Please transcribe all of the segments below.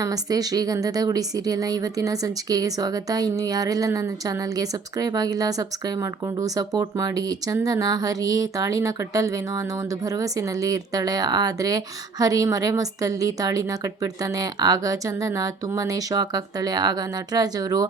ನಮಸ್ತೆ, ಶ್ರೀಗಂಧದ ಗುಡಿ ಸೀರಿಯಲ್ನ ಇವತ್ತಿನ ಸಂಚಿಕೆಗೆ ಸ್ವಾಗತ. ಇನ್ನು ಯಾರೆಲ್ಲ ನನ್ನ ಚಾನಲ್ಗೆ ಸಬ್ಸ್ಕ್ರೈಬ್ ಆಗಿಲ್ಲ, ಸಬ್ಸ್ಕ್ರೈಬ್ ಮಾಡಿಕೊಂಡು ಸಪೋರ್ಟ್ ಮಾಡಿ. ಚಂದನ, ಹರಿ, ತಾಳಿನ ಕಟ್ಟಲ್ವೇನೋ ಅನ್ನೋ ಒಂದು ಭರವಸೆನಲ್ಲಿ ಇರ್ತಾಳೆ. ಆದರೆ ಹರಿ ಮರೆಮಸ್ತಲ್ಲಿ ತಾಳಿನ ಕಟ್ಬಿಡ್ತಾನೆ. ಆಗ ಚಂದನ ತುಂಬಾ ಶಾಕ್ ಆಗ್ತಾಳೆ. ಆಗ ನಟರಾಜ್ ಅವರು,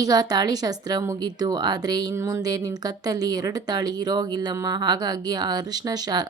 ಈಗ ತಾಳಿ ಶಾಸ್ತ್ರ ಮುಗೀತು. ಆದರೆ ಇನ್ನು ಮುಂದೆ ನಿನ್ನ ಕತ್ತಲ್ಲಿ ಎರಡು ತಾಳಿ ಇರೋಗಿಲ್ಲಮ್ಮ ಹಾಗಾಗಿ ಆ ಅರಿಶಿನ ಶಾ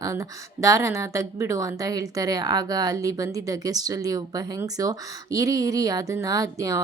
ದಾರನ ತೆಗ್ಬಿಡು ಅಂತ ಹೇಳ್ತಾರೆ. ಆಗ ಅಲ್ಲಿ ಬಂದಿದ್ದ ಗೆಸ್ಟಲ್ಲಿ ಒಬ್ಬ ಹೆಂಗಸು ಇರಿ ಇರಿ, ಅದನ್ನು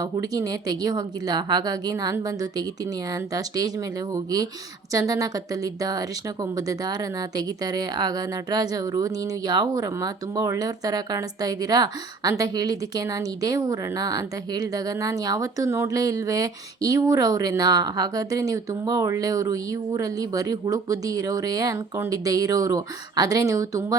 ಹುಡುಗಿನೇ ತೆಗಿಯೋ ಹೋಗಿಲ್ಲ. ಹಾಗಾಗಿ ನಾನು ಬಂದು ತೆಗಿತೀನಿ ಅಂತ ಸ್ಟೇಜ್ ಮೇಲೆ ಹೋಗಿ ಚಂದನ ಕತ್ತಲಿದ್ದ ಅರಿಶಿನ ಕೊಂಬದ ದಾರನ ತೆಗಿತಾರೆ. ಆಗ ನಟರಾಜ್ ಅವರು, ನೀನು ಯಾವ ಊರಮ್ಮ? ತುಂಬ ಒಳ್ಳೆಯವ್ರ ಥರ ಕಾಣಿಸ್ತಾ ಇದ್ದೀರಾ? ಅಂತ ಹೇಳಿದ್ದಕ್ಕೆ, ನಾನು ಇದೇ ಊರಣ್ಣ ಅಂತ ಹೇಳಿದಾಗ, ನಾನು ಯಾವತ್ತೂ ನೋಡಲೇ ಇಲ್ವೇ, ಈ ಊರವ್ರೇನಾ? ಹಾಗಾದರೆ ನೀವು ತುಂಬ ಒಳ್ಳೆಯವರು. ಈ ಊರಲ್ಲಿ ಬರೀ ಹುಳು ಬುದ್ಧಿ ಇರೋರೇ ಅಂದ್ಕೊಂಡಿದ್ದೆ ಇರೋರು. ಆದರೆ ನೀವು ತುಂಬಾ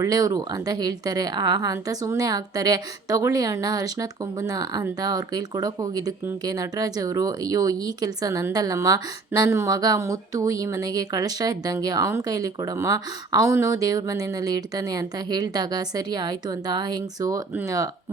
ಒಳ್ಳೆಯವರು ಅಂತ ಹೇಳ್ತಾರೆ. ಆಹಾ, ಅಂತ ಸುಮ್ಮನೆ ಆಗ್ತಾರೆ. ತಗೊಳ್ಳಿ ಅಣ್ಣ ಅರಿಶಿನದ ಕೊಂಬನ್ನ ಅಂತ ಅವ್ರ ಕೈಲಿ ಕೊಡೋಕೆ ಹೋಗಿದ್ದಕ್ಕೆ ನಟರಾಜ್ ಅವರು, ಅಯ್ಯೋ, ಈ ಕೆಲಸ ನಂದಲ್ಲಮ್ಮ. ನನ್ನ ಮಗ ಮುತ್ತು ಈ ಮನೆಗೆ ಕಳಶ ಇದ್ದಂಗೆ, ಅವನ ಕೈಲಿ ಕೊಡಮ್ಮ. ಅವನು ದೇವ್ರ ಮನೆಯಲ್ಲಿ ಇಡ್ತಾನೆ ಅಂತ ಹೇಳಿದಾಗ ಸರಿ ಆಯಿತು ಅಂತ ಆ ಹೆಂಗಸು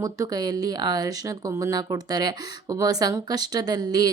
ಮುತ್ತು ಕೈಯಲ್ಲಿ ಆ ಅರಿಶಿಣದ ಕೊಂಬನ್ನ ಕೊಡ್ತಾರೆ. ಒಬ್ಬ ಸಂಕಷ್ಟದಲ್ಲಿ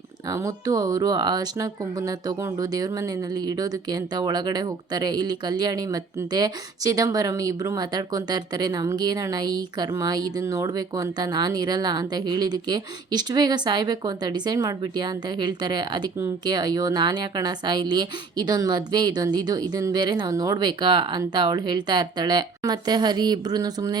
ಮುತ್ತು ಅವರು ಆ ಅರಿಶಿಣದ ಕೊಂಬನ್ನ ತಗೊಂಡು ದೇವ್ರ ಮನೆಯಲ್ಲಿ ಇಡೋದಕ್ಕೆ ಅಂತ ಒಳಗಡೆ ಹೋಗ್ತಾರೆ. ಇಲ್ಲಿ ಕಲ್ಯಾಣಿ ಮತ್ತೆ ಚಿದಂಬರಂ ಇಬ್ಬರು ಮಾತಾಡ್ಕೊತಾ ಇರ್ತಾರೆ. ನಮಗೇನಣ್ಣ ಈ ಕರ್ಮ? ಇದನ್ನು ನೋಡಬೇಕು ಅಂತ ನಾನು ಇರಲ್ಲ ಅಂತ ಹೇಳಿದ್ದಕ್ಕೆ ಇಷ್ಟು ಬೇಗ ಸಾಯಬೇಕು ಅಂತ ಡಿಸೈಡ್ ಮಾಡಿಬಿಟ್ಯಾ ಅಂತ ಹೇಳ್ತಾರೆ. ಅದಕ್ಕೆ ಅಯ್ಯೋ, ನಾನು ಯಾಕಣ ಸಾಯಲಿ? ಇದೊಂದು ಮದುವೆ, ಇದೊಂದು ಇದು ಇದನ್ನು ಬೇರೆ ನಾವು ನೋಡಬೇಕಾ ಅಂತ ಅವಳು ಹೇಳ್ತಾ ಇರ್ತಾಳೆ. ಮತ್ತು ಹರಿ ಇಬ್ರು ಸುಮ್ಮನೆ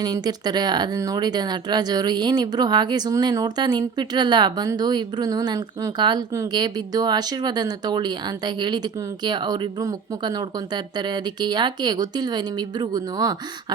ನಿಂತಿರ್ತಾರೆ. ಅದನ್ನ ನೋಡಿದ ನಟರಾಜ್ ಅವರು ಏನಿಬ್ರು ಹಾಗೆ ಸುಮ್ಮನೆ ನೋಡ್ತಾ ನಿಂತ್ಬಿಟ್ರಲ್ಲ, ಬಂದು ಇಬ್ರು ನನ್ನ ಕಾಲ್ಗೆ ಬಿದ್ದು ಆಶೀರ್ವಾದನ ತಗೊಳ್ಳಿ ಅಂತ ಹೇಳಿದಕ್ಕೆ ಅವರಿಬ್ರು ಮುಖ ಮುಖ ನೋಡ್ಕೊತಾ ಇರ್ತಾರೆ. ಅದಕ್ಕೆ ಯಾಕೆ? ಗೊತ್ತಿಲ್ವ ನಿಮ್ಮಿಬ್ರಿಗೂ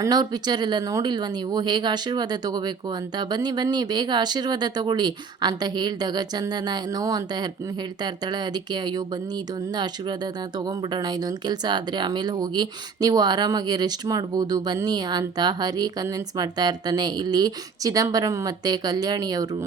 ಅಣ್ಣವ್ರ ಪಿಕ್ಚರ್ ಎಲ್ಲ ನೋಡಿಲ್ವ ನೀವು? ಹೇಗೆ ಆಶೀರ್ವಾದ ತಗೋಬೇಕು ಅಂತ? ಬನ್ನಿ ಬನ್ನಿ, ಬೇಗ ಆಶೀರ್ವಾದ ತಗೊಳ್ಳಿ ಅಂತ ಹೇಳಿದಾಗ ಚಂದನ ನೋ ಅಂತ ಹೇಳ್ತಾ ಇರ್ತಾಳೆ. ಅದಕ್ಕೆ ಅಯ್ಯೋ, ಬನ್ನಿ, ಇದೊಂದು ಆಶೀರ್ವಾದನ ತೊಗೊಂಬಿಡೋಣ ಇದೊಂದು ಕೆಲಸ ಆದರೆ ಆಮೇಲೆ ಹೋಗಿ ನೀವು ಆರಾಮಾಗಿ ರೆಸ್ಟ್ ಮಾಡ್ಬೋದು, ಬನ್ನಿ ಅಂತ ಹರಿ ಕನ್ವಿನ್ಸ್ ಮಾಡ್ತಾ ಇರ್ತಾನೆ. ಇಲ್ಲಿ ಚಿದಂಬರಂ ಮತ್ತು ಕಲ್ಯಾಣಿಯವರು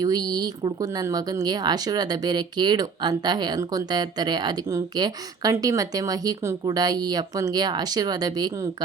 ಯು ಈ ಕುಡ್ಕೊಂಡು ನನ್ನ ಮಗನಿಗೆ ಆಶೀರ್ವಾದ ಬೇರೆ ಕೇಡು ಅಂತ ಅನ್ಕೊತಾ ಇರ್ತಾರೆ. ಅದಕ್ಕೆ ಕಂಟಿ ಮತ್ತೆ ಮಹಿ ಕೂಡ ಈ ಅಪ್ಪನಿಗೆ ಆಶೀರ್ವಾದ ಬೇಕಂಕ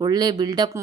ಒಳ್ಳೆ ಬಿಲ್ಡಪ್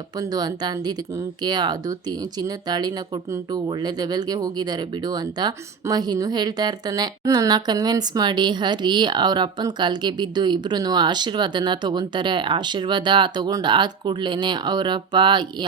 ಅಪ್ಪಂದು ಅಂತ ಅಂದಿದ್ದಕ್ಕೆ ಅದು ತಿ ಚಿನ್ನದ ತಾಳಿನ ಕೊಟ್ಟು ಒಳ್ಳೆ ಲೆವೆಲ್ಗೆ ಹೋಗಿದ್ದಾರೆ ಬಿಡು ಅಂತ ಮಹಿನು ಹೇಳ್ತಾ ಇರ್ತಾನೆ. ನನ್ನ ಕನ್ವಿನ್ಸ್ ಮಾಡಿ ಹರಿ ಅವ್ರ ಅಪ್ಪನ ಕಾಲ್ಗೆ ಬಿದ್ದು ಇಬ್ರು ಆಶೀರ್ವಾದನ ತಗೊಂತಾರೆ. ಆಶೀರ್ವಾದ ತಗೊಂಡು ಆದ ಕೂಡಲೇ ಅವರಪ್ಪ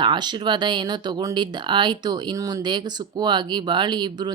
ಆಶೀರ್ವಾದ ಏನೋ ತಗೊಂಡಿದ್ದು ಆಯಿತು. ಇನ್ನು ಮುಂದೆ ಸುಖವಾಗಿ ಬಾಳಿ ಇಬ್ಬರೂ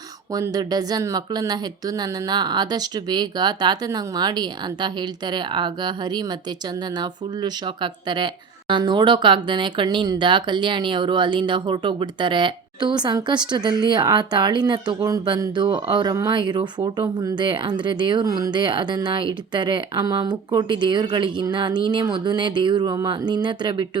ಒಂದು ಡಜನ್ ಮಕ್ಕಳನ್ನ ಹೆತ್ತು ನನ್ನನ್ನು ಆದಷ್ಟು ಬೇಗ ತಾತನಂಗೆ ಮಾಡಿ ಅಂತ ಹೇಳ್ತಾರೆ. ಆಗ ಹರಿ ಮತ್ತು ಚಂದನ ಫುಲ್ಲು ಶಾಕ್ ಆಗ್ತಾರೆ. ನೋಡೋಕ್ಕಾಗ್ದೇ ಕಣ್ಣಿಂದ ಕಲ್ಯಾಣಿ ಅವರು ಅಲ್ಲಿಂದ ಹೊರಟೋಗ್ಬಿಡ್ತಾರೆ. ಮತ್ತು ಸಂಕಷ್ಟದಲ್ಲಿ ಆ ತಾಳಿನ ತಗೊಂಡು ಬಂದು ಅವರಮ್ಮ ಇರೋ ಫೋಟೋ ಮುಂದೆ, ಅಂದರೆ ದೇವ್ರ ಮುಂದೆ ಅದನ್ನು ಇಡ್ತಾರೆ. ಅಮ್ಮ, ಮುಕ್ಕೋಟಿ ದೇವ್ರುಗಳಿಗಿನ್ನ ನೀನೇ ಮೊದಲನೇ ದೇವರು ಅಮ್ಮ. ನಿನ್ನ ಬಿಟ್ಟು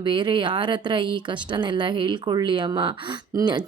ಬೇರೆ ಯಾರ ಹತ್ರ ಈ ಕಷ್ಟನೆಲ್ಲ ಹೇಳ್ಕೊಳ್ಳಿ ಅಮ್ಮ.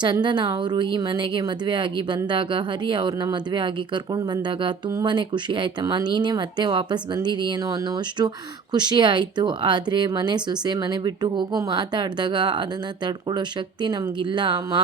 ಚಂದನ ಅವರು ಈ ಮನೆಗೆ ಮದುವೆ ಆಗಿ ಬಂದಾಗ, ಹರಿ ಅವ್ರನ್ನ ಮದುವೆ ಆಗಿ ಕರ್ಕೊಂಡು ಬಂದಾಗ ತುಂಬಾ ಖುಷಿ ಆಯ್ತಮ್ಮ. ನೀನೇ ಮತ್ತೆ ವಾಪಸ್ ಬಂದಿದೆಯೇನೋ ಅನ್ನೋಷ್ಟು ಖುಷಿ ಆಯಿತು. ಆದರೆ ಮನೆ ಸೊಸೆ ಮನೆ ಬಿಟ್ಟು ಹೋಗೋ ಮಾತಾಡಿದಾಗ ಅದನ್ನು ತಡ್ಕೊಳ್ಳೋ ಶಕ್ತಿ ನಮಗಿಲ್ಲ ಅಮ್ಮ.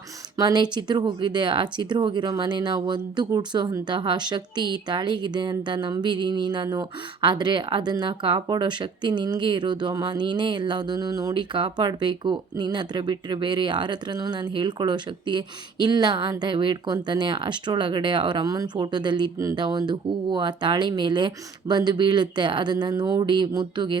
ಮನೆ ಚಿತ್ರ ಹೋಗಿದೆ. ಆ ಚಿತ್ರ ಹೋಗಿರೋ ಮನೆನ ಒದ್ದುಗೂಡಿಸೋ ಅಂತಹ ಶಕ್ತಿ ಈ ತಾಳಿಗಿದೆ ಅಂತ ನಂಬಿದ್ದೀನಿ ನಾನು. ಆದರೆ ಅದನ್ನು ಕಾಪಾಡೋ ಶಕ್ತಿ ನಿನಗೆ ಇರೋದು. ಅಮ್ಮ, ನೀನೇ ಎಲ್ಲದನ್ನು ನೋಡಿ ಕಾಪಾಡಬೇಕು. ನಿನ್ನ ಹತ್ರ ಬಿಟ್ಟರೆ ಬೇರೆ ಯಾರ ಹತ್ರನೂ ನಾನು ಹೇಳ್ಕೊಳ್ಳೋ ಶಕ್ತಿ ಇಲ್ಲ ಅಂತ ಬೇಡ್ಕೊತಾನೆ ಅಷ್ಟರೊಳಗಡೆ ಅವ್ರ ಅಮ್ಮನ ಫೋಟೋದಲ್ಲಿದ್ದ ಒಂದು ಹೂವು ಆ ತಾಳಿ ಮೇಲೆ ಬಂದು ಬೀಳುತ್ತೆ. ಅದನ್ನು ನೋಡಿ ಮುತ್ತುಗೆ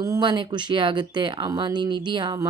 ತುಂಬಾ ಖುಷಿ ಆಗುತ್ತೆ. ಅಮ್ಮ, ನೀನು ಅಮ್ಮ?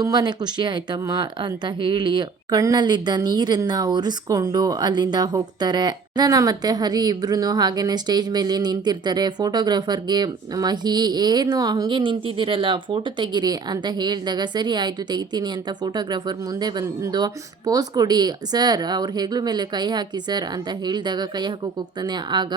ತುಂಬಾ ಖುಷಿ ಆಯ್ತಮ್ಮ ಅಂತ ಹೇಳಿ ಕಣ್ಣಲ್ಲಿದ್ದ ನೀರನ್ನು ಒರೆಸ್ಕೊಂಡು ಅಲ್ಲಿಂದ ಹೋಗ್ತಾರೆ. ಚಂದನ ಮತ್ತು ಹರಿ ಇಬ್ರು ಹಾಗೇನೆ ಸ್ಟೇಜ್ ಮೇಲೆ ನಿಂತಿರ್ತಾರೆ. ಫೋಟೋಗ್ರಾಫರ್ಗೆ ಮಹಿ ಏನು? ಹಾಗೆ ನಿಂತಿದ್ದೀರಲ್ಲ ಫೋಟೋ ತೆಗೀರಿ ಅಂತ ಹೇಳಿದಾಗ, ಸರಿ, ಆಯಿತು, ತೆಗಿತೀನಿ ಅಂತ ಫೋಟೋಗ್ರಾಫರ್ ಮುಂದೆ ಬಂದು ಪೋಸ್ ಕೊಡಿ ಸರ್ ಅವ್ರ ಹೆಗ್ಲು ಮೇಲೆ ಕೈ ಹಾಕಿ ಸರ್ ಅಂತ ಹೇಳಿದಾಗ, ಕೈ ಹಾಕೋಕೆ ಹೋಗ್ತಾನೆ. ಆಗ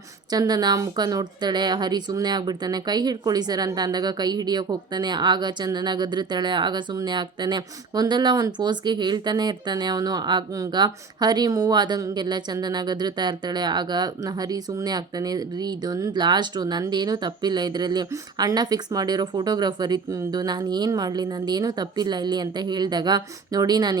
ಚಂದನ ಮುಖ ನೋಡ್ತಾಳೆ, ಹರಿ ಸುಮ್ಮನೆ ಆಗ್ಬಿಡ್ತಾನೆ. ಕೈ ಹಿಡ್ಕೊಳ್ಳಿ ಸರ್ ಅಂತ ಅಂದಾಗ, ಕೈ ಹಿಡಿಯೋಕೆ ಹೋಗ್ತಾನೆ. ಆಗ ಚಂದನ ಗದ್ರುತ್ತಾಳೆ, ಆಗ ಸುಮ್ಮನೆ ಆಗ್ತಾನೆ. ಒಂದಲ್ಲ ಒಂದು ಪೋಸ್ಗೆ ಹೇಳ್ತಾನೆ ಇರ್ತಾನೆ ಅವನು. ಆಗ, ಹರಿ ಮೂವ್ ಆದಂಗೆಲ್ಲ ಚಂದನ ಗದ್ರುತ್ತಾ ಇರ್ತಾಳೆ ಆಗ ಹರಿ ಸುಮ್ಮನೆ ಆಗ್ತಾನೆ, ರೀ ಇದೊಂದು ಲಾಸ್ಟು ನಂದೇನೂ ತಪ್ಪಿಲ್ಲ ಇದರಲ್ಲಿ. ಅಣ್ಣ ಫಿಕ್ಸ್ ಮಾಡಿರೋ ಫೋಟೋಗ್ರಾಫರ್ ಇದ್ದು ನಾನು ಏನು ಮಾಡಲಿ, ನಂದೇನೂ ತಪ್ಪಿಲ್ಲ ಇಲ್ಲಿ ಅಂತ ಹೇಳಿದಾಗ, ನೋಡಿ ನಾನು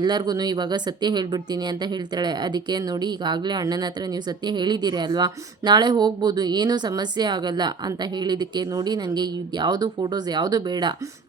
ಎಲ್ಲರಿಗೂ ಇವಾಗ ಸತ್ಯ ಹೇಳಿಬಿಡ್ತೀನಿ ಅಂತ ಹೇಳ್ತಾಳೆ. ಅದಕ್ಕೆ ನೋಡಿ ಈಗಾಗಲೇ ಅಣ್ಣನ ಹತ್ರ ನೀವು ಸತ್ಯ ಹೇಳಿದ್ದೀರಿ ಅಲ್ವಾ? ನಾಳೆ ಹೋಗ್ಬೋದು, ಏನೂ ಸಮಸ್ಯೆ ಆಗಲ್ಲ ಅಂತ ಹೇಳಿದ್ದಕ್ಕೆ ನೋಡಿ ನನಗೆ ಯಾವುದು ಫೋಟೋಸ್ ಯಾವುದು ಬೇಡ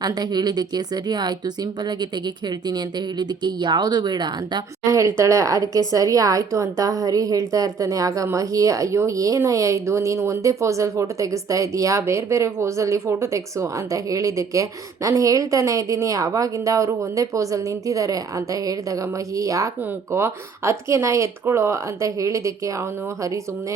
ಅಂತ ಹೇಳಿದ್ದಕ್ಕೆ, ಸರಿ ಆಯಿತು ಸಿಂಪಲ್ಲಾಗಿ ತೆಗೆಕ್ಕೆ ಹೇಳ್ತೀನಿ ಅಂತ ಹೇಳಿದ್ದಕ್ಕೆ ಯಾವುದು ಬೇಡ ಅಂತ ಹೇಳ್ತಾಳೆ. ಅದಕ್ಕೆ ಸರಿ ಆಯಿತು ಅಂತ ಹರಿ ಹೇಳ್ತಾ ಇರ್ತಾನೆ ಆಗ ಮಹಿ, ಅಯ್ಯೋ, ಏನಯ್ಯ ಇದು? ನೀನು ಒಂದೇ ಫೋಸಲ್ಲಿ ಫೋಟೋ ತೆಗಿಸ್ತಾ ಇದೀಯಾ? ಬೇರೆ ಬೇರೆ ಫೋಸಲ್ಲಿ ಫೋಟೋ ತೆಗೆಸು ಅಂತ ಹೇಳಿದ್ದಕ್ಕೆ ನಾನು ಹೇಳ್ತಾನೆ ಇದ್ದೀನಿ ಆವಾಗಿಂದ ಅವರು ಒಂದೇ ಪೋಸಲ್ಲಿ ನಿಂತಿದ್ದಾರೆ ಅಂತ ಹೇಳಿದಾಗ, ಮಹಿ ಯಾಕೋ ಅದಕ್ಕೆ ನಾ ಎತ್ಕೊಳ್ಳೋ ಅಂತ ಹೇಳಿದ್ದಕ್ಕೆ ಅವನು ಹರಿ ಸುಮ್ಮನೆ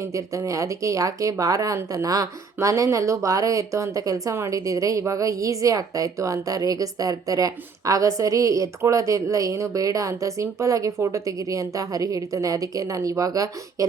ನಿಂತಿರ್ತಾನೆ, ಅದಕ್ಕೆ ಯಾಕೆ ಭಾರ ಅಂತನಾ? ಮನೆಯಲ್ಲೂ ಭಾರ ಎತ್ತು ಅಂತ ಕೆಲಸ ಮಾಡಿದ್ದಿದ್ರೆ ಇವಾಗ ಈಸಿ ಆಗ್ತಾಯಿತ್ತು ಅಂತ ರೇಗಿಸ್ತಾ ಇರ್ತಾರೆ. ಆಗ ಸರಿ ಎತ್ಕೊಳ್ಳೋದೆಲ್ಲ ಏನು ಬೇಡ ಅಂತ ಸಿಂಪಲ್ ಆಗಿ ಫೋಟೋ ತೆಗೀರಿ ಅಂತ ಹರಿ ಹೇಳ್ತಾನೆ. ಅದಕ್ಕೆ ನಾನು ಇವಾಗ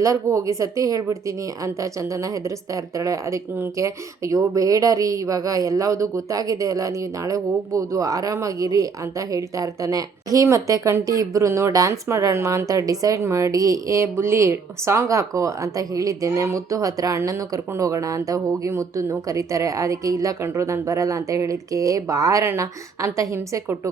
ಎಲ್ಲರಿಗೂ ಹೋಗಿ ಸತ್ಯ ಹೇಳ್ಬಿಡ್ತೀನಿ ಅಂತ ಚಂದನ ಹೆದರಿಸ್ತಾ ಇರ್ತಾಳೆ. ಅದಕ್ಕೆ, ಅಯ್ಯೋ, ಬೇಡ ರೀ, ಇವಾಗ ಎಲ್ಲವುದು ಗೊತ್ತಾಗಿದೆ ಅಲ್ಲ, ನೀವು ನಾಳೆ ಹೋಗ್ಬೋದು, ಆರಾಮಾಗಿರಿ ಅಂತ ಹೇಳ್ತಾ ಇರ್ತಾನೆ. ಹಿ ಮತ್ತೆ ಕಂಟಿ ಇಬ್ರು ಡ್ಯಾನ್ಸ್ ಮಾಡೋಣ ಅಂತ ಡಿಸೈಡ್ ಮಾಡಿ, ಏ, ಬುಲ್ಲಿ, ಸಾಂಗ್ ಹಾಕೋ ಅಂತ ಹೇಳಿದ್ದೇನೆ. ಮುತ್ತು ಹತ್ರ ಅಣ್ಣನ್ನು ಕರ್ಕೊಂಡು ಹೋಗೋಣ ಅಂತ ಹೋಗಿ ಮುತ್ತನ್ನು ಕರೀತಾರೆ. ಅದಕ್ಕೆ, ಇಲ್ಲ ಕಂಡ್ರು ನಾನು ಬರಲ್ಲ ಅಂತ ಹೇಳಿದ್ಕೆ, ಏ, ಬಾರಣ್ಣ ಅಂತ ಹಿಂಸೆ ಕೊಟ್ಟು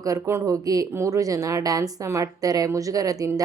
ಕರ್ಕೊಂಡು ಹೋಗಿ ಮೂರು ಜನ ಡ್ಯಾನ್ಸ್ನ ಮಾಡ್ತಾರೆ. ಮುಜುಗರದಿಂದ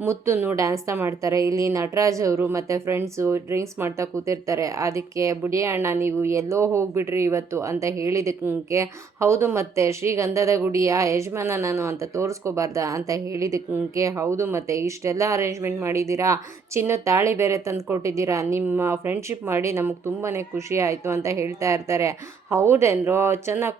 ಮುತ್ತನ್ನು ಡ್ಯಾನ್ಸ್ನ ಮಾಡ್ತಾರೆ. ಇಲ್ಲಿ ನಟರಾಜ್ ಅವರು ಮತ್ತು ಫ್ರೆಂಡ್ಸು ಡ್ರಿಂಕ್ಸ್ ಮಾಡ್ತಾ ಕೂತಿರ್ತಾರೆ. ಅದಕ್ಕೆ ಬುಡಿ ಅಣ್ಣ, ನೀವು ಎಲ್ಲೋ ಹೋಗಿಬಿಡ್ರಿ ಇವತ್ತು ಅಂತ ಹೇಳಿದಕ್ಕೆ ಹೌದು ಮತ್ತೆ, ಶ್ರೀಗಂಧದ ಗುಡಿಯ ಯಜಮಾನ ನಾನು ಅಂತ ತೋರಿಸ್ಕೋಬಾರ್ದ ಅಂತ ಹೇಳಿದಕ್ಕೆ ಹೌದು ಮತ್ತೆ, ಇಷ್ಟೆಲ್ಲ ಅರೇಂಜ್ಮೆಂಟ್ ಮಾಡಿದ್ದೀರಾ? ಚಿನ್ನ ತಾಳಿ ಬೇರೆ ತಂದು ಕೊಟ್ಟಿದ್ದೀರಾ? ನಿಮ್ಮ ಫ್ರೆಂಡ್ಶಿಪ್ ಮಾಡಿ ನಮಗೆ ತುಂಬಾ ಖುಷಿ ಆಯಿತು ಅಂತ ಹೇಳ್ತಾ ಇರ್ತಾರೆ. ಹೌದೇನ್ರೋ, ಚೆನ್ನಾಗಿ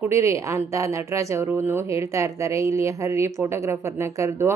ಕುಡೀರಿ ಅಂತ ನಟರಾಜ್ ಅವರು ಹೇಳ್ತಾ ಇರ್ತಾರೆ. ಇಲ್ಲಿ ಹರಿ ಫೋಟೋಗ್ರಾಫರ್ನ ಕರೆದು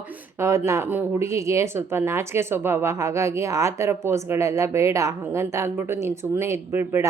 ಹುಡುಗಿಗೆ ಸ್ವಲ್ಪ ನಾಚಿಕೆ ಸ್ವಭಾವ. ಹಾಗಾಗಿ ಥರ ಪೋಸ್ಗಳೆಲ್ಲ ಬೇಡ ಹಾಗಂತ ಅಂದ್ಬಿಟ್ಟು ನೀನು ಸುಮ್ಮನೆ ಇದ್ಬಿಡ್ಬೇಡ.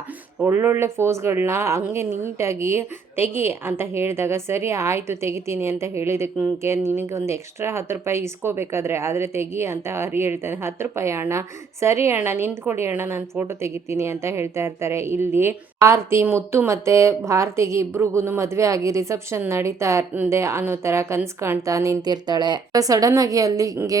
ಒಳ್ಳೊಳ್ಳೆ ಪೋಸ್ಗಳನ್ನ ಹಂಗೆ ನೀಟಾಗಿ ತೆಗಿ ಅಂತ ಹೇಳಿದಾಗ, ಸರಿ, ಆಯಿತು, ತೆಗಿತೀನಿ ಅಂತ ಹೇಳಿದಕ್ಕೆ ನಿನಗೆ ಒಂದು ಎಕ್ಸ್ಟ್ರಾ ಹತ್ತು ರೂಪಾಯಿ ಇಸ್ಕೋಬೇಕಾದ್ರೆ ಆದರೆ ತೆಗಿ ಅಂತ ಹರಿ ಹೇಳ್ತಾನೆ. ಹತ್ತು ರೂಪಾಯಿ ಅಣ್ಣ, ಸರಿ ಅಣ್ಣ ನಿಂತ್ಕೊಡಿ ಅಣ್ಣ, ನಾನು ಫೋಟೋ ತೆಗಿತೀನಿ ಅಂತ ಹೇಳ್ತಾ ಇರ್ತಾರೆ. ಇಲ್ಲಿ ಆರತಿ, ಮುತ್ತು ಮತ್ತು ಭಾರತಿಗೆ ಇಬ್ರಿಗೂ ಮದುವೆ ಆಗಿ ರಿಸೆಪ್ಷನ್ ನಡೀತಾ ಇದೆ ಅನ್ನೋ ಥರ ಕನ್ಸು ಕಾಣ್ತಾ ನಿಂತಿರ್ತಾಳೆ. ಸಡನ್ ಆಗಿ ಅಲ್ಲಿಗೆ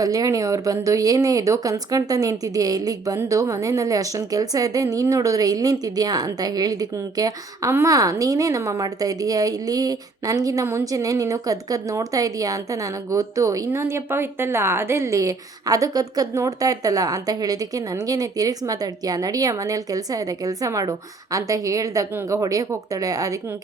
ಕಲ್ಯಾಣಿ ಅವ್ರು ಬಂದು, ಏನೇ ಇದು, ಕನ್ಸು ಕಾಣ್ತಾ ನಿಂತಿದ್ಯಾ? ಇಲ್ಲಿಗೆ ಬಂದು ಮನೆಯಲ್ಲಿ ಅಷ್ಟೊಂದು ಕೆಲಸ ಇದೆ, ನೀನು ನೋಡಿದ್ರೆ ಇಲ್ಲಿ ನಿಂತಿದ್ಯಾ? ಅಂತ ಹೇಳಿದಕ್ಕೆ ಅಮ್ಮ, ನೀನೇ ನಮ್ಮ ಮಾಡ್ತಾ ಇದೀಯಾ? ಇಲ್ಲಿ ನನಗಿನ್ನ ಮುಂಚೆನೇ ನೀನು ಕದ್ ಕದ್ ನೋಡ್ತಾ ಇದೀಯಾ ಅಂತ ನನಗೆ ಗೊತ್ತು. ಇನ್ನೊಂದು ಯಪ್ಪ ಇತ್ತಲ್ಲ, ಅದೆಲ್ಲಿ? ಅದು ಕದ್ ಕದ್ ನೋಡ್ತಾ ಇತ್ತಲ್ಲ ಅಂತ ಹೇಳಿದಕ್ಕೆ ನನಗೇನೆ ತಿರುಗಿಸಿ ಮಾತಾಡ್ತೀಯಾ? ನಡಿಯ, ಮನೇಲಿ ಕೆಲಸ ಇದೆ, ಕೆಲಸ ಮಾಡು ಅಂತ ಹೇಳ್ದಾಗ ಹಂಗೆ ಹೊಡೆಯೋಕೆ ಹೋಗ್ತಾಳೆ. ಅದಕ್ಕೆ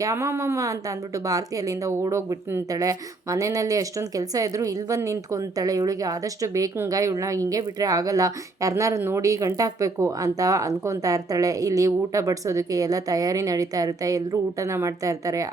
ಕ್ಯಾಮಮ್ಮ ಅಂತ ಅಂದ್ಬಿಟ್ಟು ಭಾರತಿ ಅಲ್ಲಿಂದ ಓಡೋಗ್ಬಿಟ್ಟು ನಿಂತಾಳೆ. ಮನೆಯಲ್ಲಿ ಅಷ್ಟೊಂದು ಕೆಲಸ ಇದ್ದರೂ ಇಲ್ಲಿ ಬಂದು ನಿಂತ್ಕೊಂತಾಳೆ. ಇವಳಿಗೆ ಆದಷ್ಟು ಬೇಕಂಗ ಇವಳನ್ನ ಹಿಂಗೆ ಬಿಟ್ಟರೆ ಆಗಲ್ಲ. ಯಾರನ್ನಾರು ನೋಡಿ ಗಂಟಾಕಬೇಕು ಅಂತ ಅನ್ಕೊತಾ ಇರ್ತಾಳೆ. ಇಲ್ಲಿ ಊಟ ಬಡಿಸೋದಕ್ಕೆ ಎಲ್ಲ ತಯಾರಿ ನಡೀತಾ ಇರುತ್ತೆ. ಎಲ್ಲರೂ ಊಟನ ಮಾಡ್ತಾ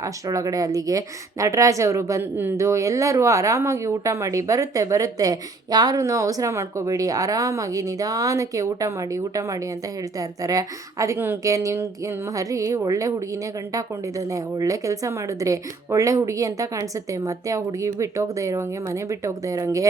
ಅಷ್ಟರೊಳಗಡೆ ಅಲ್ಲಿಗೆ ನಟರಾಜ್ ಅವರು ಬಂದು ಎಲ್ಲರೂ ಆರಾಮಾಗಿ ಊಟ ಮಾಡಿ, ಬರುತ್ತೆ ಬರುತ್ತೆ ಯಾರೂ ಅವಸರ ಮಾಡ್ಕೋಬೇಡಿ, ಆರಾಮಾಗಿ ನಿಧಾನಕ್ಕೆ ಊಟ ಮಾಡಿ ಊಟ ಮಾಡಿ ಅಂತ ಹೇಳ್ತಾ ಇರ್ತಾರೆ. ಅದಕ್ಕೆ ನಿಮ್ಗೆ ಹರಿ ಒಳ್ಳೆ ಹುಡುಗಿನೇ ಗಂಟಾಕೊಂಡಿದ್ದಾನೆ ಒಳ್ಳೆ ಕೆಲಸ ಮಾಡಿದ್ರೆ ಒಳ್ಳೆ ಹುಡುಗಿ ಅಂತ ಕಾಣಿಸುತ್ತೆ. ಮತ್ತೆ ಆ ಹುಡುಗಿ ಬಿಟ್ಟೋಗದೆ ಇರೋಂಗೆ, ಮನೆ ಬಿಟ್ಟೋಗದೆ ಇರೋಂಗೆ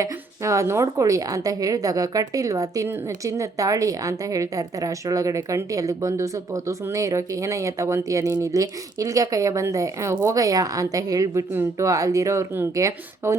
ನೋಡ್ಕೊಳ್ಳಿ ಅಂತ ಹೇಳಿದಾಗ ಕಟ್ಟಿಲ್ವಾ ತಿನ್ನ ಚಿನ್ನ ತಾಳಿ ಅಂತ ಹೇಳ್ತಾ ಇರ್ತಾರೆ. ಅಷ್ಟರೊಳಗಡೆ ಕಂಟಿ ಅಲ್ಲಿಗೆ ಬಂದು ಸ್ವಲ್ಪ ಹೊತ್ತು ಸುಮ್ಮನೆ ಇರೋಕೆ ಏನಯ್ಯ ತಗೊಂತೀಯ ನೀನು ಇಲ್ಲಿ? ಇಲ್ಲಿಗೆ ಕೈಯ ಬಂದೆ ಆ, ಹೋಗಯ್ಯ ಅಂತ ಹೇಳಿಬಿಟ್ಟು ಅಲ್ಲಿರೋರಿಗೆ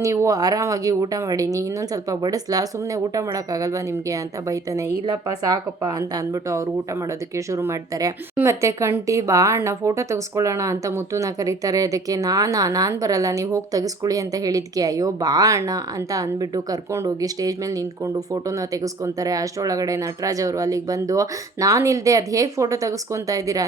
ನೀವು ಆರಾಮಾಗಿ ಊಟ ಮಾಡಿ ನೀ ಇನ್ನೊಂದು ಸ್ವಲ್ಪ ಬಡಿಸ್ಲಾ ಸುಮ್ಮನೆ ಊಟ ಮಾಡೋಕ್ಕಾಗಲ್ವಾ ನಿಮಗೆ ಅಂತ ಬೈತಾನೆ. ಇಲ್ಲಪ್ಪ ಸಾಕಪ್ಪ ಅಂತ ಅಂದ್ಬಿಟ್ಟು ಅವರು ಊಟ ಮಾಡೋದಕ್ಕೆ ಶುರು ಮಾಡ್ತಾರೆ. ಮತ್ತೆ ಕಂಟಿ ಬಾ ಅಣ್ಣ ಫೋಟೋ ತೆಗೆಸ್ಕೊಳ್ಳೋಣ ಅಂತ ಮುತ್ತುನ ಕರೀತಾರೆ. ಅದಕ್ಕೆ ನಾನಾ ನಾನು ಬರಲ್ಲ ನೀವು ಹೋಗಿ ತೆಗೆಸ್ಕೊಳ್ಳಿ ಅಂತ ಹೇಳಿದ್ಕೆ ಅಯ್ಯೋ ಬಾ ಅಣ್ಣ ಅಂತ ಅಂದ್ಬಿಟ್ಟು ಕರ್ಕೊಂಡು ಹೋಗಿ ಸ್ಟೇಜ್ ಮೇಲೆ ನಿಂತ್ಕೊಂಡು ಫೋಟೋನ ತೆಗೆಸ್ಕೊತಾರೆ. ಅಷ್ಟರೊಳಗಡೆ ನಟರಾಜ್ ಅವರು ಅಲ್ಲಿಗೆ ಬಂದು ನಾನಿಲ್ಲದೆ ಅದು ಹೇಗೆ ಫೋಟೋ ತೆಗೆಸ್ಕೊತಾ ಇದ್ದೀರಾ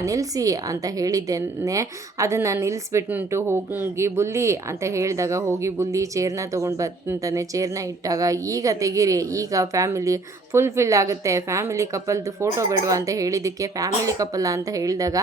ನಿಲ್ಲಿಸಿ ಅಂತ ಹೇಳಿದ್ದೇನೆ. ಅದನ್ನು ನಿಲ್ಲಿಸ್ಬಿಟ್ಟು ಹೋಗಿ ಬುಲ್ಲಿ ಅಂತ ಹೇಳಿದಾಗ ಹೋಗಿ ಬುಲ್ಲಿ ಚೇರ್ನ ತೊಗೊಂಡು ಬರ್ತಾನೆ ಚೇರ್ನ ಇಟ್ಟಾಗ, ಈಗ ತೆಗೀರಿ, ಈಗ ಫ್ಯಾಮಿಲಿ ಫುಲ್ಫಿಲ್ ಆಗುತ್ತೆ. ಫ್ಯಾಮಿಲಿ ಕಪಲ್ದು ಫೋಟೋ ಬೇಡವಾ ಅಂತ ಹೇಳಿದ್ದಕ್ಕೆ ಫ್ಯಾಮಿಲಿ ಕಪಲ್ ಅಂತ ಹೇಳಿದಾಗ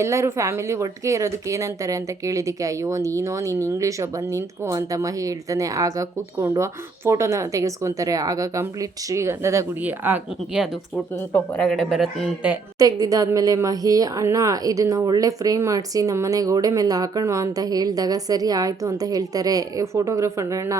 ಎಲ್ಲರೂ ಫ್ಯಾಮಿಲಿ ಒಟ್ಟಿಗೆ ಇರೋದಕ್ಕೆ ಏನಂತಾರೆ ಅಂತ ಕೇಳಿದ್ದಕ್ಕೆ, ಅಯ್ಯೋ ನೀನೋ ನೀನು ಇಂಗ್ಲೀಷೋ ಬಂದು ನಿಂತ್ಕೋ ಅಂತ ಮಹಿ ಹೇಳ್ತಾನೆ. ಆಗ ಕೂತ್ಕೊಂಡು ಫೋಟೋನ ತೆಗೆಸ್ಕೊತಾರೆ. ಆಗ ಕಂಪ್ಲೀಟ್ ಶ್ರೀಗಂಧದ ಗುಡಿ ಹಾಗೆ ಅದು ಫೋಟೋ ಹೊರಗಡೆ ಬರುತ್ತಂತೆ. ತೆಗೆದಿದ್ದಾದ್ಮೇಲೆ ಮಹಿ, ಅಣ್ಣ, ಇದನ್ನ ಒಳ್ಳೆ ಫ್ರೇಮ್ ಮಾಡಿಸಿ, ನಮ್ಮನೆ ಗೋಡೆ ಮೇಲೆ ಹಾಕೋಣ ಅಂತ ಹೇಳಿದಾಗ ಸರಿ ಆಯಿತು ಅಂತ ಹೇಳ್ತಾರೆ. ಫೋಟೋಗ್ರಾಫರ್ ಅಣ್ಣ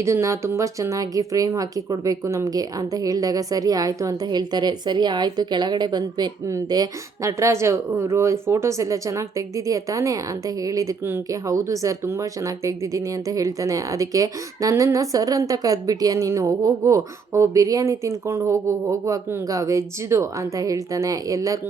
ಇದನ್ನು ತುಂಬ ಚೆನ್ನಾಗಿ ಫ್ರೇಮ್ ಹಾಕಿ ಕೊಡಬೇಕು ನಮಗೆ ಅಂತ ಹೇಳಿದಾಗ ಸರಿ ಆಯಿತು ಅಂತ ಹೇಳ್ತಾರೆ. ಸರಿ ಆಯಿತು, ಕೆಳಗಡೆ ಬಂದೆ ನಟರಾಜ್ ಅವರು ಫೋಟೋಸ್ ಎಲ್ಲ ಚೆನ್ನಾಗಿ ತೆಗ್ದಿದೆಯಾ ತಾನೇ? ಅಂತ ಹೇಳಿದಕ್ಕೆ ಹೌದು ಸರ್, ತುಂಬ ಚೆನ್ನಾಗಿ ತೆಗ್ದಿದ್ದೀನಿ ಅಂತ ಹೇಳ್ತಾನೆ. ಅದಕ್ಕೆ, ನನ್ನನ್ನು ಸರ್ ಅಂತ ಕದ್ಬಿಟ್ಟಿಯ ನೀನು? ಹೋಗು, ಓ, ಬಿರಿಯಾನಿ ತಿನ್ಕೊಂಡು ಹೋಗು, ಹೋಗುವಾಗ ವೆಜ್ದು ಅಂತ ಹೇಳ್ತಾನೆ. ಎಲ್ಲರಿಗೂ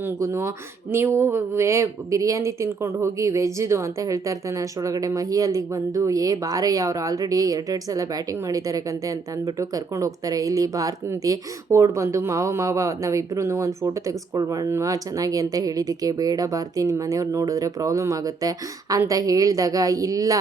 ನೀವು ವೇ, ಬಿರಿಯಾನಿ ತಿನ್ಕೊಂಡು ಹೋಗಿ ವೆಜ್ದು ಅಂತ ಹೇಳ್ತಾ ಇರ್ತಾನೆ ಅಷ್ಟರೊಳಗಡೆ ಮಹಿ ಅಲ್ಲಿಗೆ ಬಂದು, ಏ ಬಾರೆ ಅವ್ರು ಆಲ್ರೆಡಿ ಎರಡೆರಡು ಸಲ ಬ್ಯಾಟಿಂಗ್ ಮಾಡಿದ್ದಾರೆ ಕಂತೆ ಅಂತ ಅಂದ್ಬಿಟ್ಟು ಕರ್ಕೊಂಡು ಹೋಗ್ತಾರೆ. ಇಲ್ಲಿ ಭಾರತಿ ಓಡ್ ಬಂದು, ಮಾವ ಮಾವ ನಾವಿಬ್ರು ಒಂದು ಫೋಟೋ ತೆಗೆಸ್ಕೊಳ್ಬೋಣ ಚೆನ್ನಾಗಿ ಅಂತ ಹೇಳಿದ್ದಕ್ಕೆ, ಬೇಡ ಭಾರತಿ ನಿಮ್ಮ ಮನೆಯವ್ರು ನೋಡಿದ್ರೆ ಪ್ರಾಬ್ಲಮ್ ಆಗುತ್ತೆ ಅಂತ ಹೇಳಿದಾಗ, ಇಲ್ಲ,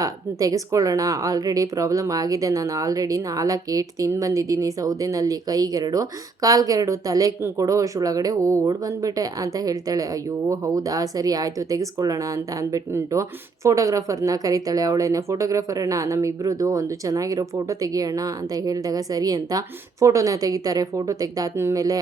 ತೆಗೆಸ್ಕೊಳ್ಳೋಣ, ಆಲ್ರೆಡಿ ಪ್ರಾಬ್ಲಮ್ ಆಗಿದೆ, ನಾನು ಆಲ್ರೆಡಿ ನಾಲ್ಕು ಏಟ್ ತಿಂದು ಬಂದಿದ್ದೀನಿ, ಸೌದೆನಲ್ಲಿ ಕೈಗೆರಡು, ಕಾಲ್ಗೆರಡು, ತಲೆ ಕೊಡೋ ಅಷ್ಟೊಳಗಡೆ ಓಡ್ ಬಂದ್ಬಿಟ್ಟೆ ಅಂತ ಹೇಳ್ತಾಳೆ. ಅಯ್ಯೋ, ಹೌದಾ? ಸರಿ, ಆಯಿತು, ತೆಗೆಸ್ಕೊಳ್ಳೋಣ ಅಂತ ಅಂದ್ಬಿಟ್ಟು ಫೋಟೋಗ್ರಾಫರ್ನ ಕರಿತಾಳೆ. ಅವಳೇನೆ ಫೋಟೋಗ್ರಾಫರನ್ನ ನಮ್ಮಿಬ್ರದ್ದು ಒಂದು ಚೆನ್ನಾಗಿರೋ ಫೋಟೋ ತೆಗಿಯೋಣ ಅಂತ ಹೇಳಿದಾಗ ಸರಿ ಅಂತ ಫೋಟೋನ ತೆಗಿತಾರೆ. ಫೋಟೋ ತೆಗೆದಾದ್ಮೇಲೆ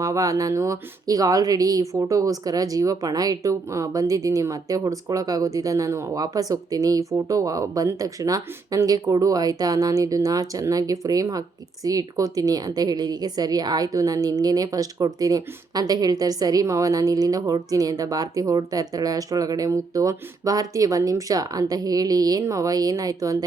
ಮಾವ, ನಾನು ಈಗ ಆಲ್ರೆಡಿ ಈ ಫೋಟೋಗೋಸ್ಕರ ಜೀವ ಪಣ ಇಟ್ಟು ಬಂದಿದ್ದೀನಿ. ಮತ್ತೆ ಹೊಡೆಸ್ಕೊಳಕ್ಕಾಗೋದಿಲ್ಲ. ನಾನು ವಾಪಸ್ ಹೋಗ್ತೀನಿ. ಈ ಫೋಟೋ ಬಂದ ತಕ್ಷಣ ನನಗೆ ಕೊಡು, ಆಯಿತಾ? ನಾನು ಇದನ್ನು ಚೆನ್ನಾಗಿ ಫ್ರೇಮ್ ಹಾಕಿಸಿ ಇಟ್ಕೋತೀನಿ ಅಂತ ಹೇಳಿದೀಗೆ ಸರಿ, ಆಯಿತು. ನಾನು ನಿನಗೇನೆ ಫಸ್ಟ್ ಕೊಡ್ತೀನಿ ಅಂತ ಹೇಳ್ತಾರೆ. ಸರಿ ಮಾವ, ನಾನು ಇಲ್ಲಿಂದ ಹೊರಡ್ತೀನಿ ಅಂತ ಭಾರತಿ ಹೊರಡ್ತಾ ಇರ್ತಾಳೆ. ಅಷ್ಟರೊಳಗಡೆ ಮುತ್ತು ಭಾರತಿ ಒಂದು ನಿಮಿಷ ಅಂತ ಹೇಳಿ, ಏನು ಮಾವ, ಏನಾಯಿತು ಅಂತ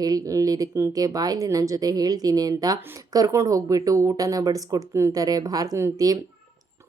ಹೇಳಿದಕ್ಕೆ ಬಾಯಲ್ಲಿ ನನ್ನ ಜೊತೆ ಹೇಳ್ತೀನಿ ಅಂತ ಕರ್ಕೊಂಡು ಹೋಗ್ಬಿಟ್ಟು ಊಟನ ಬಡಿಸ್ಕೊಡ್ತಾರೆ ಭಾರತಿ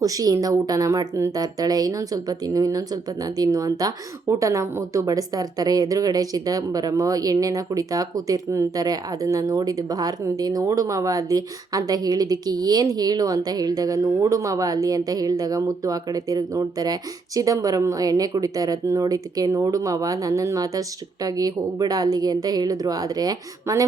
ಖುಷಿಯಿಂದ ಊಟನ ಮಾಡ್ತಾ ಇರ್ತಾಳೆ. ಇನ್ನೊಂದು ಸ್ವಲ್ಪ ತಿನ್ನು, ಇನ್ನೊಂದು ಸ್ವಲ್ಪ ತಿನ್ನು ಅಂತ ಊಟನ ಮುತ್ತು ಬಡಿಸ್ತಾ ಇರ್ತಾರೆ. ಎದುರುಗಡೆ ಚಿದಂಬರಮ್ಮ ಎಣ್ಣೆನ ಕುಡಿತಾ ಕೂತಿರ್ತಾರೆ. ಅದನ್ನು ನೋಡಿದ ಭಾರತಿ ನೋಡು ಮಾವ ಅಲ್ಲಿ ಅಂತ ಹೇಳಿದ್ದಕ್ಕೆ ಏನು ಹೇಳು ಅಂತ ಹೇಳಿದಾಗ, ನೋಡು ಮಾವ ಅಲ್ಲಿ ಅಂತ ಹೇಳಿದಾಗ ಮುತ್ತು ಆ ಕಡೆ ತಿರುಗಿ ನೋಡ್ತಾರೆ. ಚಿದಂಬರಂ ಎಣ್ಣೆ ಕುಡಿತಾ ಇರೋದು ನೋಡಿದ್ದಕ್ಕೆ, ನೋಡು ಮಾವ ನನ್ನನ್ನು ಮಾತ್ರ ಸ್ಟ್ರಿಕ್ಟಾಗಿ ಹೋಗಬೇಡ ಅಲ್ಲಿಗೆ ಅಂತ ಹೇಳಿದ್ರು. ಆದರೆ ಮನೆ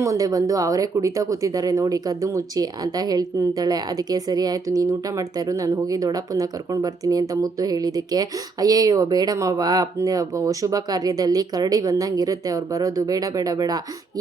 ಮುಂದೆ ಬಂದು ಅವರೇ ಕುಡಿತಾ ಕೂತಿದ್ದಾರೆ ನೋಡಿ ಕದ್ದು ಮುಚ್ಚಿ ಅಂತ ಹೇಳ್ತಾಳೆ ಅದಕ್ಕೆ, ಸರಿ ಆಯಿತು, ನೀನು ಊಟ ಮಾಡ್ತಾ ಇರು, ನಾನು ಹೋಗಿ ದೊಡ್ಡಪ್ಪನ ಕರ್ಕೊಂಡು ಬರ್ತೀನಿ ಅಂತ ಮುತ್ತು ಹೇಳಿದ್ದಕ್ಕೆ, ಅಯ್ಯಯ್ಯೋ, ಬೇಡ ಮಾವ ಶುಭ ಕಾರ್ಯದಲ್ಲಿ ಕರಡಿ ಬಂದಂಗೆ ಇರುತ್ತೆ ಅವ್ರು ಬರೋದು ಬೇಡ ಬೇಡ ಬೇಡ.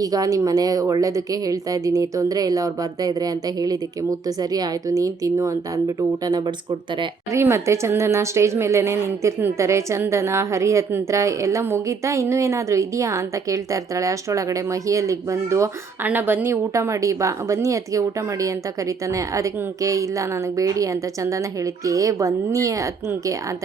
ಈಗ ನಿಮ್ಮ ಮನೆ ಒಳ್ಳೇದಕ್ಕೆ ಹೇಳ್ತಾ ಇದ್ದೀನಿ, ತೊಂದರೆ ಇಲ್ಲ, ಅವ್ರು ಬರ್ತಾ ಇದ್ರೆ ಅಂತ ಹೇಳಿದ್ದಕ್ಕೆ ಮುತ್ತು, ಸರಿ ಆಯಿತು, ನೀನು ತಿನ್ನು ಅಂತ ಅಂದ್ಬಿಟ್ಟು ಊಟನ ಬಡಿಸ್ಕೊಡ್ತಾರೆ. ಹರಿ ಮತ್ತೆ ಚಂದನ ಸ್ಟೇಜ್ ಮೇಲೇ ನಿಂತಿರ್ತಾರೆ, ಚಂದನ, ಹರಿಹತ್ರ ಎಲ್ಲ ಮುಗೀತಾ ಇನ್ನೂ ಏನಾದರೂ ಇದೆಯಾ ಅಂತ ಕೇಳ್ತಾ ಇರ್ತಾಳೆ. ಅಷ್ಟರೊಳಗಡೆ ಮಹಿಯಲ್ಲಿಗೆ ಬಂದು, ಅಣ್ಣ, ಬನ್ನಿ, ಊಟ ಮಾಡಿ ಬಾ, ಬನ್ನಿ ಅತ್ತಿಗೆ ಊಟ ಮಾಡಿ ಅಂತ ಕರಿತಾನೆ. ಅದಕ್ಕೆ, ಇಲ್ಲ, ನನಗೆ ಬೇಡಿ ಅಂತ ಚಂದನ ಹೇಳಿ ಹೇಳಿದ್ಕೆ, ಬನ್ನಿ ಅದಕ್ಕೆ ಅಂತ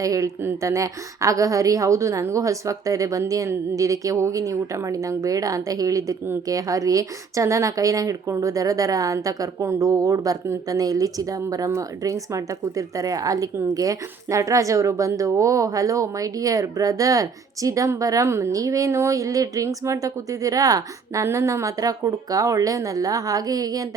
ಹೇಳ್ತಾನೆ. ಆಗ ಹರಿ, ಹೌದು, ನನಗೂ ಹಸುವಾಗ್ತಾ ಇದೆ ಬಂದಿ ಅಂದಿದ್ದಕ್ಕೆ ಹೋಗಿ ನೀವು ಊಟ ಮಾಡಿ, ನಂಗೆ ಬೇಡ ಅಂತ ಹೇಳಿದ್ದಕ್ಕೆ ಹರಿ ಚಂದನ ಕೈನ ಹಿಡ್ಕೊಂಡು ದರ ದರ ಅಂತ ಕರ್ಕೊಂಡು ಓಡ್ ಬರ್ತಾನೆ. ಇಲ್ಲಿ ಚಿದಂಬರಂ ಡ್ರಿಂಕ್ಸ್ ಮಾಡ್ತಾ ಕೂತಿರ್ತಾರೆ. ಅಲ್ಲಿಗೆ ನಟರಾಜ್ ಅವರು ಬಂದು, ಓ, hello, my dear brother Chidambaram, ನೀವೇನು ಇಲ್ಲಿ ಡ್ರಿಂಕ್ಸ್ ಮಾಡ್ತಾ ಕೂತಿದ್ದೀರಾ? ನನ್ನನ್ನು ಮಾತ್ರ ಕುಡ್ಕ, ಒಳ್ಳೆಯವನಲ್ಲ. ಹಾಗೆ ಹೀಗೆ ಅಂತ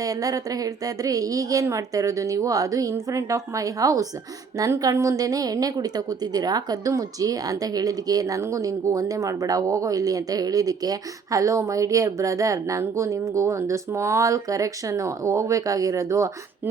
ಎಲ್ಲರ ಹತ್ರ ಹೇಳ್ತಾ ಇದ್ರಿ. ಈಗೇನು ಮಾಡ್ತಾ ಇರೋದು ನೀವು? ಅದು in front of my house house. ನನ್ನ ಕಣ್ಮುಂದೆನೇ ಎಣ್ಣೆ ಕುಡಿತಾ ಕೂತಿದ್ದೀರಾ? ಕದ್ದು ಮುಚ್ಚಿ ಅಂತ ಹೇಳಿದಕ್ಕೆ ನನಗೂ ನಿನಗೂ ಒಂದೇ ಮಾಡಬೇಡ, ಹೋಗೋ ಇಲ್ಲಿ ಅಂತ ಹೇಳಿದ್ದಕ್ಕೆ ಹಲೋ ಮೈ ಡಿಯರ್ ಬ್ರದರ್ ನನಗೂ ನಿಮಗೂ ಒಂದು ಸ್ಮಾಲ್ ಕರೆಕ್ಷನ್ನು ಹೋಗ್ಬೇಕಾಗಿರೋದು.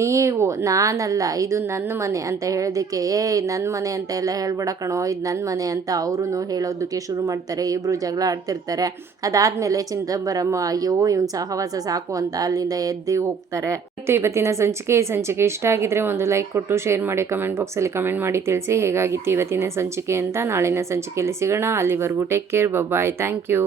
ನೀವು ನಾನಲ್ಲ, ಇದು ನನ್ನ ಮನೆ ಅಂತ ಹೇಳೋದಕ್ಕೆ, ಏಯ್ ನನ್ನ ಮನೆ ಅಂತ ಎಲ್ಲ ಹೇಳ್ಬೇಡ ಕಣೋ, ಇದು ನನ್ನ ಮನೆ ಅಂತ ಅವರೂ ಹೇಳೋದಕ್ಕೆ ಶುರು ಮಾಡ್ತಾರೆ ಇಬ್ಬರು ಜಗಳ ಆಡ್ತಿರ್ತಾರೆ. ಅದಾದಮೇಲೆ ಚಿಂತಾಂಬರಮ್ಮ ಅಯ್ಯೋ, ಇವನು ಸಹವಾಸ ಸಾಕು ಅಂತ ಅಲ್ಲಿಂದ ಎದ್ದು ಹೋಗ್ತಾರೆ. ಮತ್ತು ಇವತ್ತಿನ ಸಂಚಿಕೆ. ಈ ಸಂಚಿಕೆ ಇಷ್ಟ ಆಗಿದ್ರೆ ಒಂದು ಲೈಕ್ ಕೊಟ್ಟು, ಶೇರ್ ಮಾಡಿ, ಕಮೆಂಟ್ ಬಾಕ್ಸಲ್ಲಿ ಕಮೆಂಟ್ ಮಾಡಿ ತಿಳಿಸಿ. ಹೇಗಾಗಿತ್ತು ಇವತ್ತಿನ ಸಂಚಿಕೆ ಅಂತ ನಾಳಿನ ಸಂಚಿಕೆಯಲ್ಲಿ ಸಿಗೋಣ. ಅಲ್ಲಿವರೆಗೂ take care bye thank you.